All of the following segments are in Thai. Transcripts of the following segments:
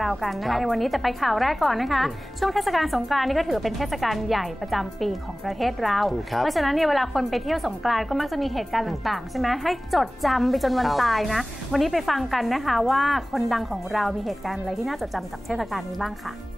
เรากันนะครัคะบในวันนี้แต่ไปข่าวแรกก่อนนะคะอืมช่วงเทศกาลสงกรานต์นี่ก็ถือเป็นเทศกาลใหญ่ประจำปีของประเทศเราถูกครับเพราะฉะนั้นเนี่ยเวลาคนไปเที่ยวสงกรานต์ก็มักจะมีเหตุการณ์ต่างๆ ใช่ไหมให้จดจำไปจนวันครับตายนะ วันนี้ไปฟังกันนะคะว่าคนดังของเรามีเหตุการณ์อะไรที่น่าจดจำจากเทศกาลนี้บ้างค่ะ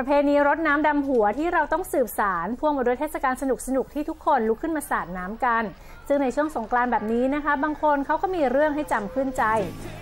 ประเพณีรดน้ำดำหัวที่เราต้องสืบสารพ่วงมาด้วยเทศกาลสนุกๆที่ทุกคนลุกขึ้นมาสาดน้ำกัน ซึ่งในช่วงสงกรานต์แบบนี้นะคะ บางคนเขาก็มีเรื่องให้จำขึ้นใจ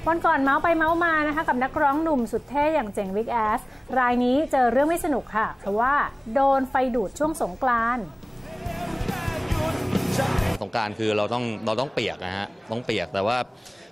วันก่อนเมาส์ไปเมาส์มานะคะ กับนักร้องหนุ่มสุดเท่อย่างเจ๋งวิกแอสรายนี้เจอเรื่องไม่สนุกค่ะ เพราะว่าโดนไฟดูดช่วงสงกรานต์สงกรารคือเราต้องเราต้องเปียกนะฮะต้องเปียกแต่ว่า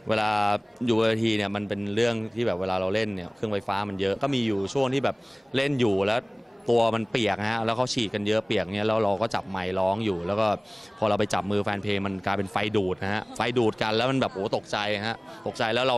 เวลาอยู่เวทีเนี่ยมันเป็นเรื่องที่แบบเวลาเราเล่นเนี่ยเครื่องไฟฟ้ามันเยอะก็มีอยู่ช่วงที่แบบเล่นอยู่แล้วตัวมันเปียกนะฮะแล้วเขาฉีดกันเยอะเปียกเนี่ยแล้วเราก็จับไมค์ร้องอยู่ แล้วก็พอเราไปจับมือแฟนเพลงมันกลายเป็นไฟดูดนะฮะไฟดูดกันแล้วมันแบบโอ้ตกใจฮะตกใจแล้วเรา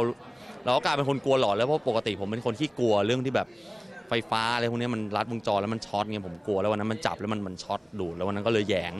เราก็กลายเป็นคนกลัวหลอนแล้วเพราะปกติผมเป็นคนที่กลัวเรื่องที่แบบไฟฟ้าอะไรพวกนี้มันรัดวงจรแล้วมันช็อตเงี้ยผมกลัวแล้ววันนั้นมันจับแล้วมันมันช็อตดูดแล้ววันนั้นก็เลยแยง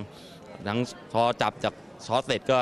ทั้งพอจับจาก ช็อตเสร็จก็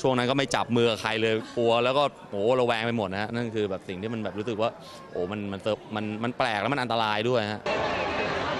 ช่วงนั้นก็ไม่จับมือกับใครเลยกลัวแล้วก็โอ้ระแวงไปหมดนะฮะนั่นคือแบบสิ่งที่มันแบบรู้สึกว่าโอ้มันมันเติบมันมันแปลกแล้วมันอันตรายด้วยฮะ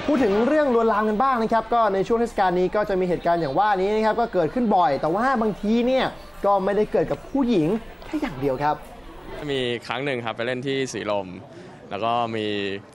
พูดถึงเรื่องลวนลามกันบ้างนะครับ ก็ในช่วงเทศกาลนี้ก็จะมีเหตุการณ์อย่างว่านี้นะครับก็เกิดขึ้นบ่อย แต่ว่าบางทีเนี่ยก็ไม่ได้เกิดกับผู้หญิงแค่อย่างเดียวครับ มีครั้งหนึ่งครับไปเล่นที่สีลม แล้วก็มี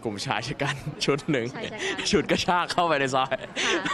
กลุ่มชายชะกัน ชุดหนึ่งชายชะกันชุดกระชากเข้าไปในซอย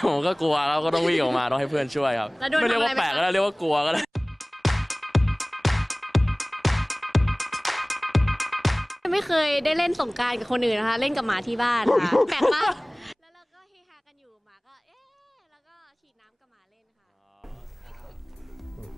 ผมก็กลัวแล้วก็ต้องวิ่งออกมาต้องให้เพื่อนช่วยครับแล้วโดนไม่เรียกว่าทำอะไรไหมแปลกก็ได้เรียกว่ากลัวก็ได้ ไม่เคยได้เล่นสงกรารกับคนอื่นนะคะ เล่นกับหมาที่บ้านค่ะ แปลกปะแล้วเราก็เฮฮากันอยู่หมาก็เอ๊ะแล้วก็ฉีดน้ำกับหมาเล่นค่ะ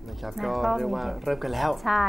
นะครับนะก็ก็เรียกว่ามีเริ่มกันแล้ว ใช่